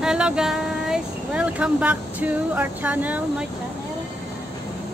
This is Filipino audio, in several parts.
Hello guys! Welcome back to our channel, my channel.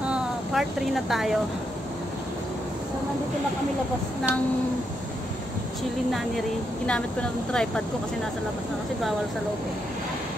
Uh, part 3 na tayo. So, nandito na kami labas ng chili nannery. Ginamit ko na yung tripod ko kasi nasa labas na kasi bawal sa loob. eh.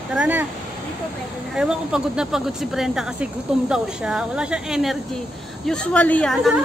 Tara na! Dito pwede na. Ewan ko pagod na pagod si Brenda kasi gutom daw siya. Wala siyang energy. Usually yan, ang,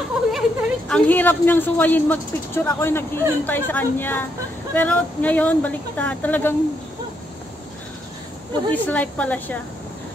ang hirap niyang suwayin mag-picture. Ako yung naghihintay sa kanya. Pero ngayon, baliktad. Talagang foodies life pala siya.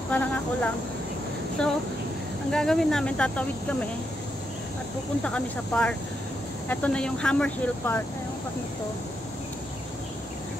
Parang ako lang. So, ang gagawin namin, tatawid kami at pupunta kami sa park. Ito na yung Hammer Hill Park. Ayun, park na to.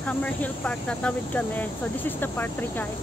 Hammer Hill Park, tatawid kami. So, this is the part 3 guys.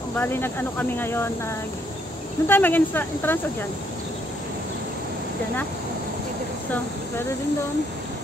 Kung bali, nag-ano kami ngayon, nag... Doon tayo mag-entrance o dyan? Dyan na? So, pwede din doon.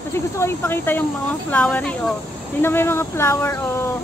Kasi gusto ko ipakita yung mga flowery, oh. Tingnan mo yung mga flower, oh.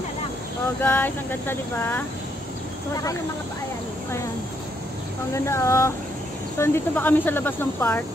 Oh, guys, ang ganda, di ba? So, Saka yung mga paayan. Ayan. Ang ganda, oh. So, nandito pa kami sa labas ng park.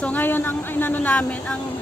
So, ngayon, ang inano namin, ang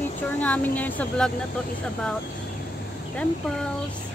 feature namin ngayon sa vlog na to is about temples,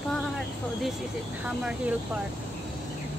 park. So, this is it, Hammer Hill Park.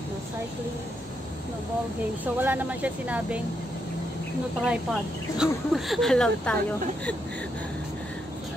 No cycling, no ball game. So, wala naman siya sinabing no tripod. Allowed tayo.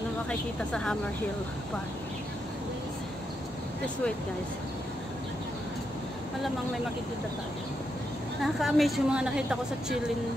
Ano makikita sa Hammer Hill Park? Just wait guys. Malamang may makikita tayo. Nakaka-amaze yung mga nakita ko sa Chilin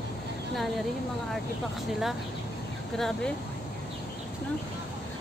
Nunnery, yung mga artifacts nila. Grabe. No?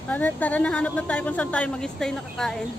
Tara, na, hanap na tayo kung saan tayo mag-stay na kakain.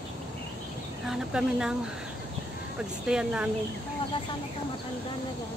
Hanap kami ng pag-stayan namin. Wala sana pang matanda na lang.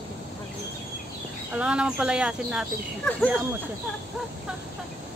Alam nga naman palayasin natin. Diyan mo siya.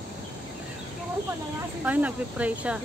Ay, nagpipray siya.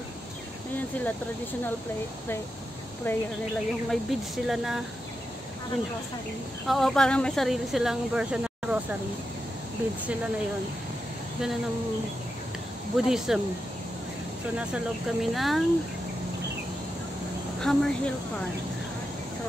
Ayan sila, traditional play, play, prayer nila. Yung may beads sila na Parang rosary. Oo, parang may sarili silang version ng rosary. Beads sila na yon. Ganun ang Buddhism. So, nasa loob kami ng Hammer Hill Park. So,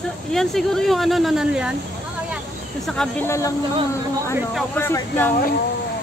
so yan siguro yung ano nanan yan. Oo, yan. Yung sa kabila lang ng ano, opposite ng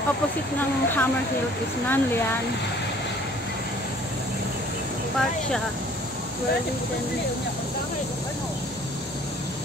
opposite ng Hammer Hill is Nanlian. Park siya. Where we can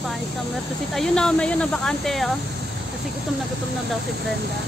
find somewhere to sit. Ayun na, may yun na bakante oh. Kasi gutom na gutom na daw si Brenda.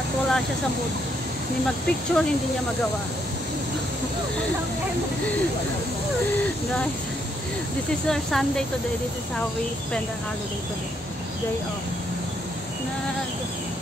At wala siya sa mood. Ni mag-picture, hindi niya magawa. Guys, this is our Sunday today. This is how we spend our holiday today. Day off. Nag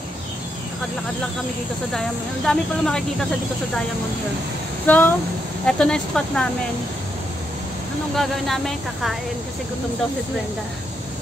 lakad-lakad lang kami dito sa Diamond Hill. Ang dami pala makikita sa dito sa Diamond Hill. So, eto na yung spot namin. Anong gagawin namin? Kakain kasi gutom daw si Brenda.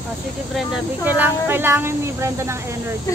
Oh, sige Brenda, Big, kailangan, kailangan ni Brenda ng energy.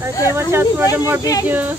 Okay, watch out for the more videos.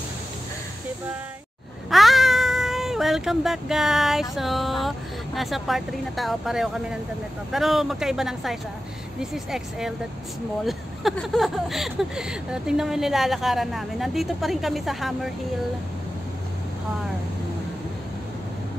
Okay, bye. Hi! Welcome back guys! So, nasa part 3 na tao, pareho kami ng ganito. Pero magkaiba ng size ah. This is XL, that's small. Tingnan mo nilalakaran namin. Nandito pa rin kami sa Hammer Hill Park.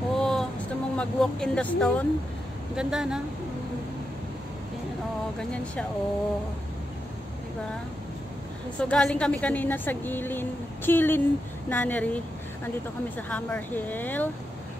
Oh, gusto mong mag-walk in the stone? Ang Ganda na. Oh, ganyan siya. Oh. Diba? So galing kami kanina sa Gilin, Chilin Nunnery. Andito kami sa Hammer Hill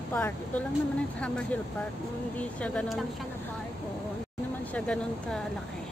Park. Ito lang naman ang Hammer Hill Park. Hindi siya ganun. Lang siya na park. Oo, hindi naman siya ganun kalaki.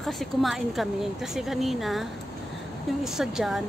Kasi kumain kami. Kasi kanina, yung isa dyan,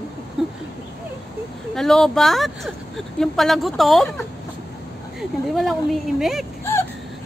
nalobat. Yung pala gutom. hindi mo lang umiimik.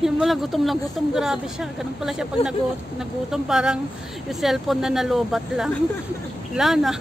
Yung pala gutom lang gutom, grabe siya. Ganun pala siya pag nagu- nagutom, parang yung cellphone na nalobat lang. Wala na.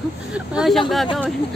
Wala siyang gagawin.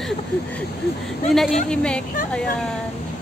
Hindi naiimik. Ayan.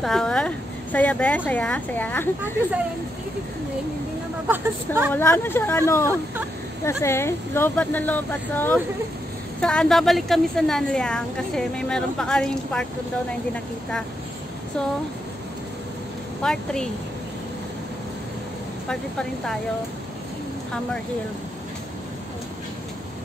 Tawa. Saya be, saya, saya. Pati sa scientific name, hindi na mabasa. So, wala na siya ano. Kasi, lobat na lobat. So, saan babalik kami sa Nanliang kasi may meron pa kaming part doon daw na hindi nakita. So, part 3. Part 3 pa rin tayo. Hammer Hill.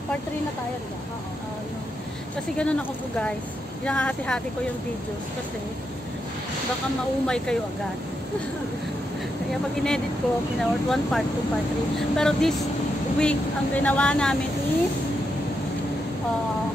Part 3 na tayo, di ba? Oo. yun. Kasi ganun ako po guys. Hinahati-hati ko yung videos kasi baka maumay kayo agad. Kaya pag inedit ko, pinaward 1 part, 2 part, 3. Pero this week, ang ginawa namin is uh,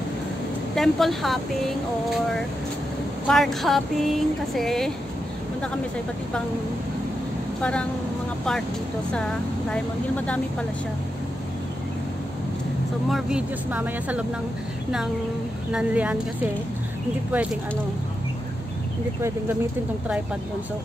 temple hopping or park hopping kasi punta kami sa iba't ibang parang mga park dito sa Diamond Hill. Madami pala siya. So more videos mamaya sa loob ng ng Nanlian kasi hindi pwedeng ano hindi pwedeng gamitin tong tripod doon. So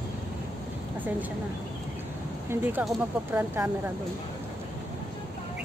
pasensya na. Hindi ka ako magpa-front camera doon.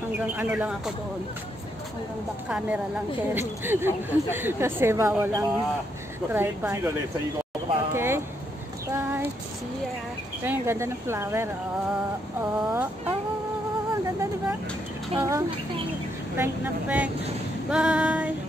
Hanggang ano lang ako doon. Hanggang back camera lang kasi bawal ang tripod. Okay? Bye. See ya. Kaya ang ganda ng flower. Oh, oh, oh. Ang ganda, di ba? Oh. Pink na pink. Bye.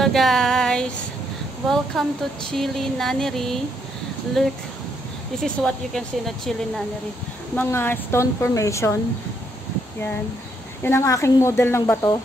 Hello guys. Welcome to Chili Naniri. Look. This is what you can see na Chili Naniri. Mga stone formation. Yan. Yan ang aking model ng bato.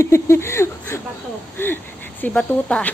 Si Bato. si Batuta.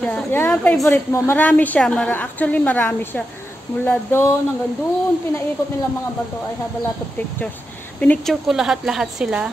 yeah, yeah, favorite mo. Marami siya. Mara actually, marami siya. Mula doon hanggang doon, pinaikot nila mga bato. I have a lot of pictures. Pinicture ko lahat-lahat sila.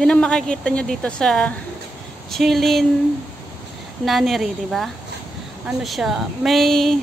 Yun ang makikita nyo dito sa Chilin Naneri, di ba? Ano siya? May,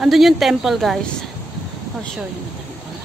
andun yung temple, guys. I'll show you the temple.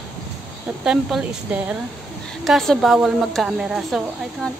The temple is there. Kaso bawal mag-camera. So, I can't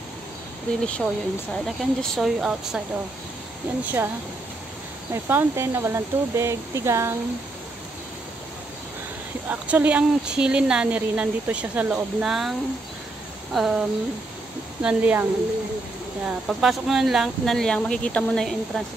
really show you inside. I can just show you outside. Oh, yan siya. May fountain na walang tubig, tigang. Actually, ang chili naniri, nandito siya sa loob ng um, Nanliang. Yeah, pagpasok mo ng lang, Nanliang, makikita mo na yung entrance.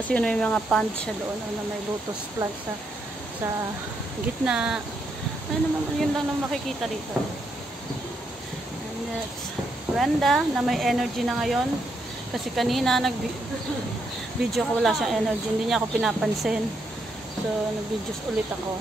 Kasi yun may mga pond siya doon, ano, may lotus plant sa, sa gitna. Ay naman, yun lang naman makikita dito. And that's Brenda, na may energy na ngayon. Kasi kanina, nag video ko wala siyang energy. Hindi niya ako pinapansin. So, nag-videos ulit ako.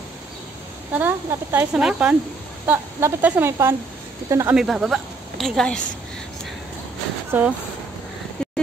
Tara, lapit tayo sa may pond. Ta lapit tayo sa may pond. Dito na kami bababa. Okay, guys. So,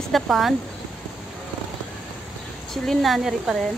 is the pond. Chilin na niri pa rin.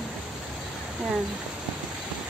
Yan.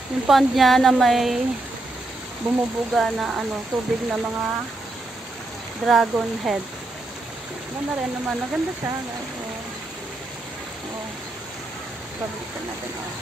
Yung pond niya na may bumubuga na ano, tubig na mga dragon head. Ganda rin naman. Maganda siya. guys. Oh. Pagalitan natin. Oh.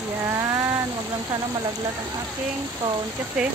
Ayan. Huwag lang sana malaglag ang aking phone. Kasi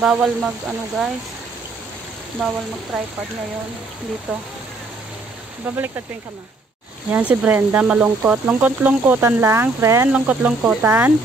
bawal mag ano guys. Bawal mag tripod ngayon. Dito. Babalik tayo yung kama. Yan si Brenda. Malungkot. Lungkot-lungkotan lang. Friend. Lungkot-lungkotan.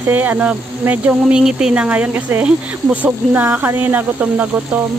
Kasi ano, medyo ngumingiti na ngayon kasi busog na kanina, gutom na gutom.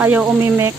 Ayaw umimik.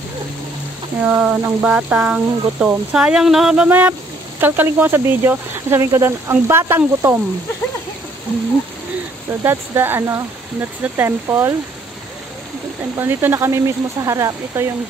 Yun, ang batang gutom. Sayang no, mamaya kalkalin ko sa video. Sabihin ko doon, ang batang gutom. so that's the ano, that's the temple. The temple. Dito na kami mismo sa harap. Ito yung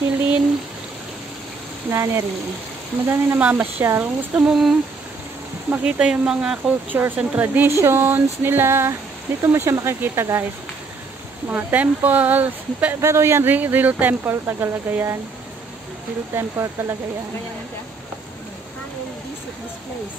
Shilin Naneri. Madami na mamasyal. Kung gusto mong makita yung mga cultures and traditions nila, dito mo siya makikita guys. Mga temples. Pe- pero yan, re- real temple talaga yan. Real temple talaga yan. Come and visit this place.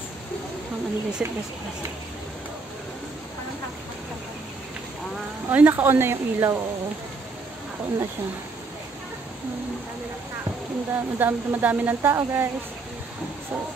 Ang ano, visit this place. Ah. Ay, naka-on na yung ilaw. Naka-on na siya. Hmm. Madami, madami ng tao, guys. So,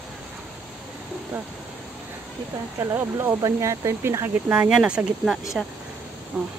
ito. Dito, kaloob-looban niya. Ito yung pinakagitna niya. Nasa gitna siya. Oh.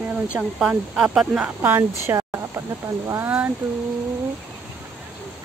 Meron siyang pond. Apat na pond siya. Apat na pond. One, two,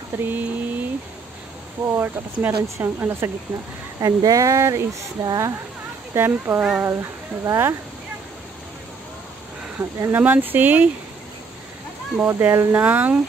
three, four. Tapos meron siyang ano sa gitna. And there is the temple. Diba? At yan naman si model ng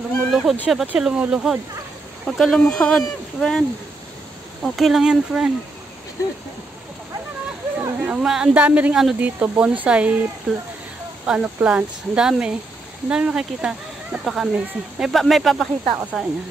Lumuluhod siya. Ba't siya lumuluhod? Huwag ka lumuhod, friend. Okay lang yan, friend. Ma- ang dami ring ano dito, bonsai pl- ano plants. Ang dami. Ang dami makikita. Napaka-amazing. May, pa- may papakita ko sa inyo.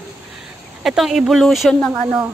Itong evolution ng ano,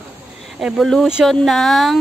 evolution ng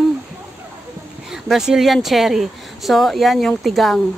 Brazilian cherry. So, yan yung tigang.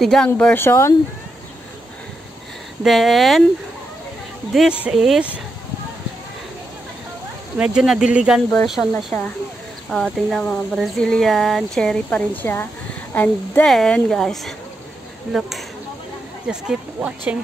Tigang version. Then, this is medyo nadiligan version na siya. Oh, tingnan mo, Brazilian cherry pa rin siya. And then, guys, Look. Just keep watching.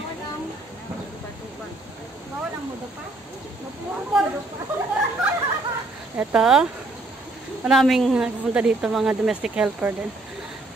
Ito. Maraming nagpunta dito mga domestic helper din.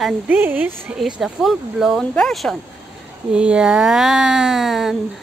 And this is the full-blown version. Yan.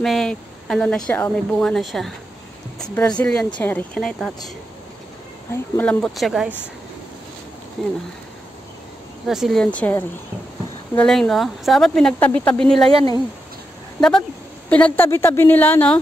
May ano na siya, oh, may bunga na siya. It's Brazilian cherry. Can I touch? Ay, malambot siya guys. Yan oh. Brazilian cherry. Galing no? Dapat pinagtabi-tabi nila yan eh. Dapat pinagtabi-tabi nila no?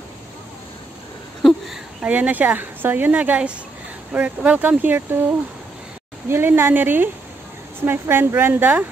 Ayan na siya. So, yun na guys. We're, welcome here to Gilin Nannery. It's my friend Brenda.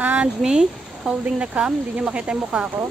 And me, holding the cam. Hindi nyo makita yung mukha ko.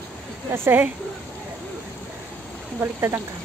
Kasi, baliktad ang cam.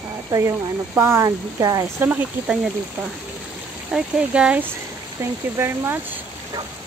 Ah, ito yung ano, pond, guys. So, makikita nyo dito. Okay, guys. Thank you very much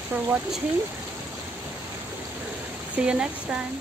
for watching. See you next time.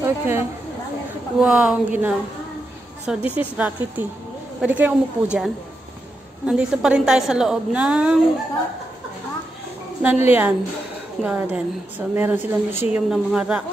Okay. Wow, ang ginaw. So, this is Rakiti. Pwede kayong umupo dyan. Nandito pa rin tayo sa loob ng Nanlian Garden. So, meron silang museum ng mga rock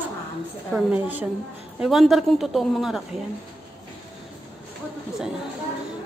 formation. I wonder kung totoong mga rock yan.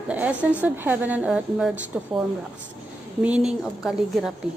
The essence of heaven and earth merged to form rocks. Meaning of calligraphy.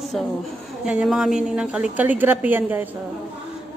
So, yan yung mga meaning ng callig calligraphy yan guys. So,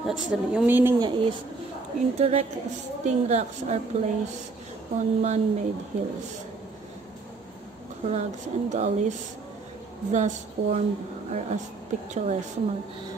that's the yung meaning niya is interesting rocks are placed on man-made hills. Crags and gullies thus formed are as picturesque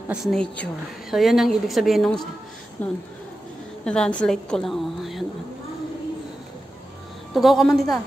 as nature. So, yan ang ibig sabihin nung nun. Na-translate ko lang. Oh, yan, oh. Tugaw ka man dito.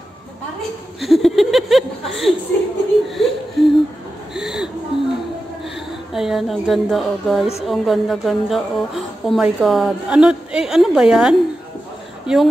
Ayan, ang ganda oh guys. Ang ganda ganda oh. Oh my god. Ano eh ano ba 'yan? Yung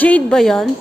Jade ba 'yan?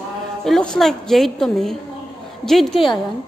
It looks like jade to me. Jade kaya 'yan?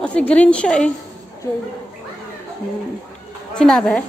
Kasi green siya eh. Hmm. Sinabi?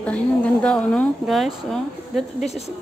Ay, ang ganda, oh, no? Guys, oh. This is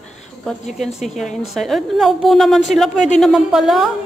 what you can see here inside. Ay, naupo naman sila. Pwede naman pala.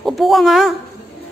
Upo ka nga.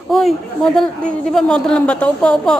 Uy, model, di, di ba model ng bata? Upo, upo.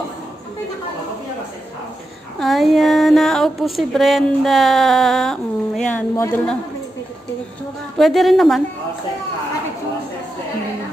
Ayan, naupo si Brenda. Mm, ayan, model na. Pwede rin naman. Mm.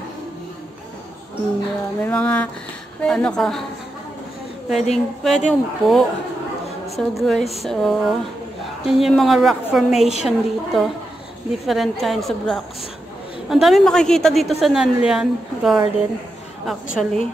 Mm, yeah, may mga, ano ka, pwedeng, pwedeng umupo. So guys, oh, yun yung mga rock formation dito. Different kinds of rocks. Ang dami makikita dito sa Nanlian Garden, actually.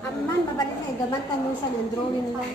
Aman, babalik na. Gaman ka nung sa drawing lang.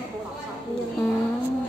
Mm.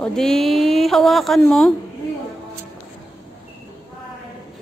O di, hawakan mo.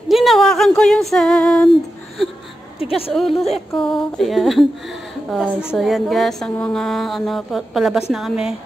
Ginawakan ko yung sand. Tigas ulo ako. Ayan. Ay, so yan guys, ang mga ano, pa- palabas na kami.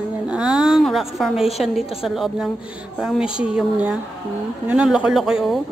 Ayan ang rock formation dito sa loob ng parang museum niya. Hmm. Yun ang laki-laki oh.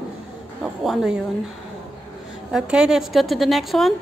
Ako ano yun. Okay, let's go to the next one.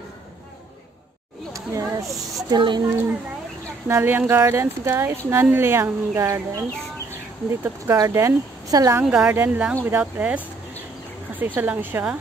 Yes, still in Naliang Gardens guys. Nanliang Gardens. Dito garden. Isa lang, garden lang without S. Kasi isa lang siya.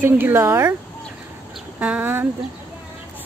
Singular. And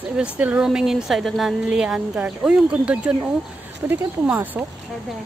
we're still roaming inside the Nanlian Garden. Oh, yung ganda dyan, oh. Pwede kayo pumasok? Bebe.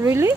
Really?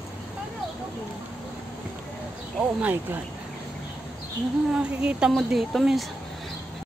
Oh my God. Ah, makikita mo dito, miss.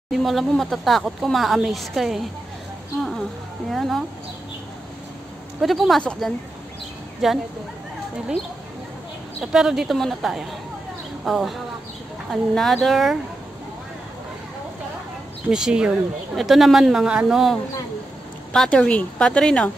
Hindi mo alam mo matatakot ko, ma-amaze ka eh. Ah, ah. Yan, oh. Pwede pumasok dyan? Dyan? Really? Eh, pero dito muna tayo. Oh. Another museum. Ito naman mga ano, pottery. Pottery no?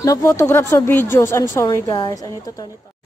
No photographs or videos. I'm sorry guys. I need to turn it off.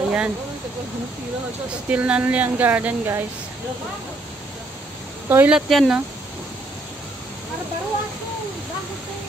Ayan. Still Nanliang Garden guys. Toilet yan no?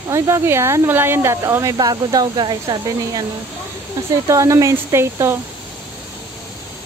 Ay, bago yan. Wala yan dati. Oh, may bago daw guys. Sabi ni ano. Kasi ito, ano, mainstay to.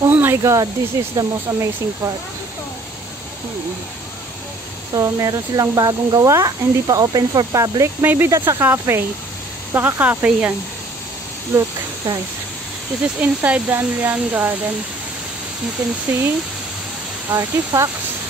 Oh my God. This is the most amazing part. So, meron silang bagong gawa. Hindi pa open for public. Maybe that's a cafe. Baka cafe yan. Look, guys. This is inside the Anlian Garden. You can see artifacts.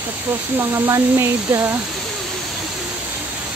Tapos mga man-made uh,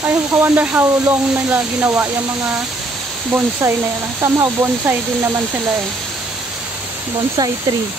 I wonder how long nila ginawa yung mga bonsai na yan. Somehow bonsai din naman sila eh. Bonsai tree.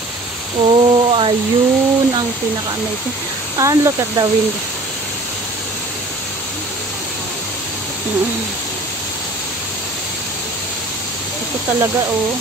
Oh, ayun ang pinaka-amazing. And look at the wind. Mm. Ito talaga oh.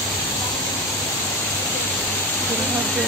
Grabe.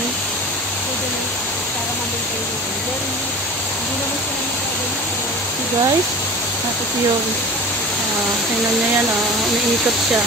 Guys, tapos yung ah, tingnan niya yan, ah, umiikot siya.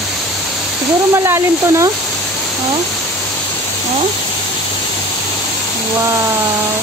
Siguro malalim to, no? Oh? Oh? Wow.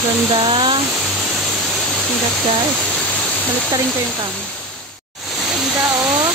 Ganda. Ganda, guys. Balik ka rin ko yung kami. Ganda, oh.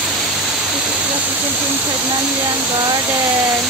This is can see inside Nanyang Garden.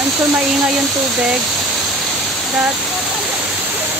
I'm sure maingay yung tubig. That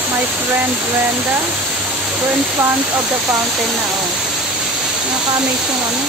my friend Brenda. We're in front of the fountain na, oh. Nakaka-amaze yung ano.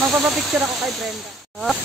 Magpapapicture ako kay Brenda. Oh.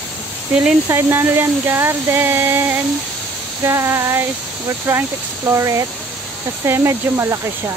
Still inside Nanyang Garden. Guys, we're trying to explore it. Kasi medyo malaki siya.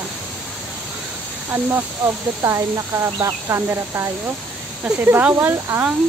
And most of the time, naka-back camera tayo. Kasi bawal ang.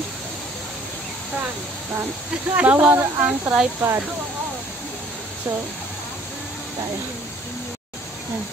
Bawal ang tripod. So, tayo. Yan.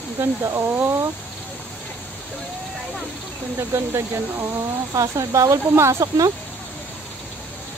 Ang ganda, oh. Ganda-ganda dyan, oh. Kaso bawal pumasok, no?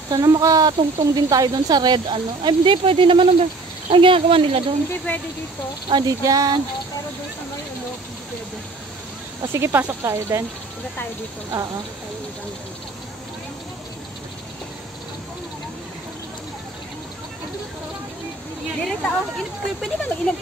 Sana makatungtong din tayo doon sa red, ano. Ay, hindi, pwede naman. Ang, ang ginagawa nila doon. Hindi pwede dito. Ah, di dyan. Pero doon sa may ano, hindi pwede. O, sige, pasok tayo din. Punta tayo dito. Oo. Tayo ibang Dirita, oh. Pwede ka mag-inom.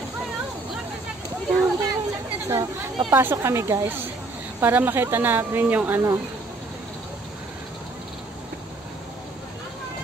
So, papasok kami guys. Para makita natin yung ano.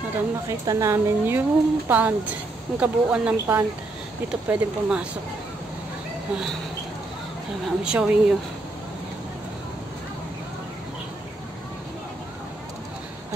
Para makita namin yung pond. Yung kabuuan ng pond. Dito pwedeng pumasok. So, I'm showing you.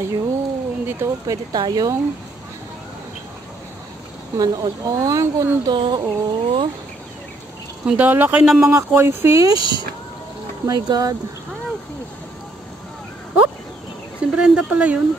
Ayun, dito pwede tayong manood. Oh, ang ganda, oh. Ang dalaki ng mga koi fish. My God. Oh, si Brenda pala yun.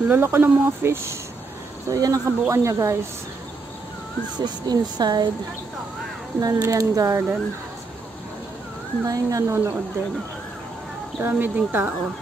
Lalaki ng mga fish. So, yan ang kabuuan niya, guys. This is inside Nanlian Garden. Daming nanonood din. Dami ding tao.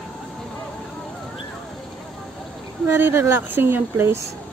Very relaxing yung place.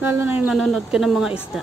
Lalo na yung manonood ka ng mga isda.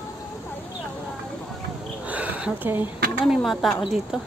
Okay. Maraming mga tao dito.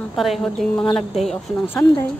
Ah, Pareho ding mga nag-day off ng Sunday.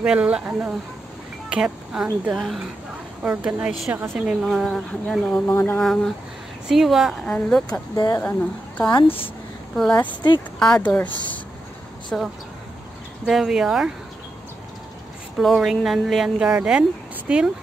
Well, ano, kept and uh, organized siya kasi may mga, yan o, mga nanganga siwa and look at there, ano, cans, plastic, others. So, there we are. Exploring Nanlian Garden. Still,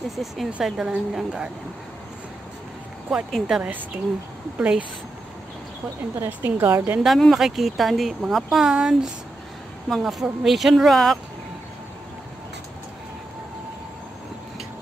this is inside the Nanlian Garden. Quite interesting place. Quite interesting garden. Daming makikita. Hindi, mga ponds, mga formation rock.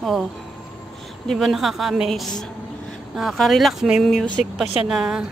Oh, di ba nakaka-amaze? Nakaka-relax. May music pa siya na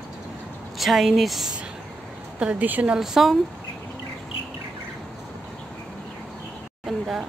Chinese traditional song. Ganda.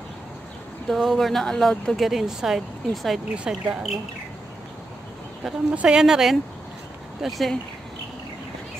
Though we're not allowed to get inside, inside, inside the ano. Pero masaya na rin. Kasi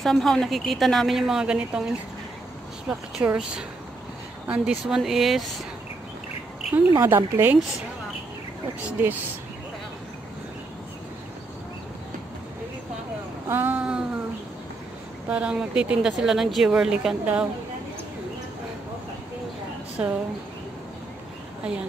somehow nakikita namin yung mga ganitong structures. And this one is ano, mga dumplings. What's this? Parang magtitinda sila ng jewelry kan daw. So, ayan.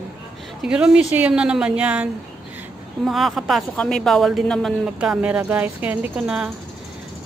Siguro museum na naman yan. Kung makakapasok kami, bawal din naman mag-camera guys. Kaya hindi ko na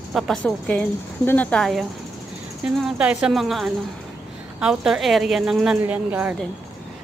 papasukin. Doon na tayo. Doon na tayo sa mga ano, outer area ng Nanlian Garden.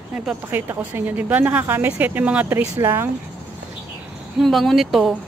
May papakita ko sa inyo. Di ba nakakamiss kahit yung mga trees lang. Ang bango nito.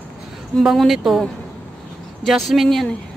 Ang bango nito. Jasmine yan eh.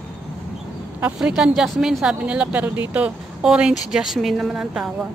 African jasmine sabi nila pero dito orange jasmine naman ang tawag.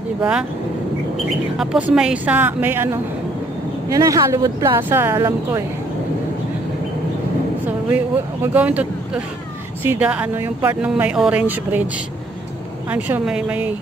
Di ba? Tapos may isa, may ano. Yan ang Hollywood Plaza, alam ko eh. So we we- we're going to uh, see the ano yung part ng may orange bridge. I'm sure may may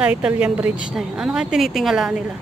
title yung bridge na yun. Ano kaya tinitingala nila?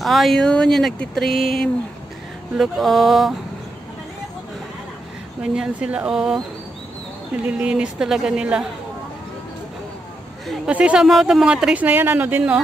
Ayun, yung nagtitrim. Look, oh. Ganyan sila, oh. Nililinis talaga nila. Kasi somehow itong mga trees na yan, ano din, no?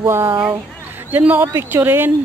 Wow. Diyan mo ako picturein.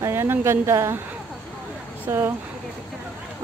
Ayan, ang ganda. So,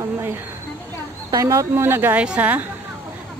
mamaya. Time out muna, guys, ha?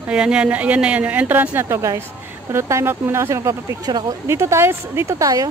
Ayan, yan, yan na yan. Yung entrance na to, guys. Pero time out muna kasi magpapapicture ako. Dito tayo, dito tayo.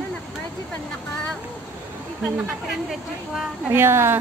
Pwede pa naka... Di pa naka-trended pa. Yeah.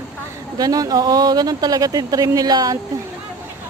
Ganun, oo, ganun talaga trim nila.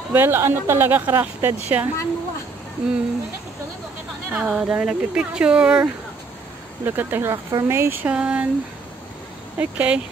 Well, ano talaga crafted siya. Mm. Ah, dami nagpipicture. Look at the rock formation. Okay.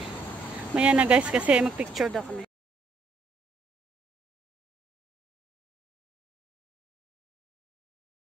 Maya na guys kasi magpicture daw kami.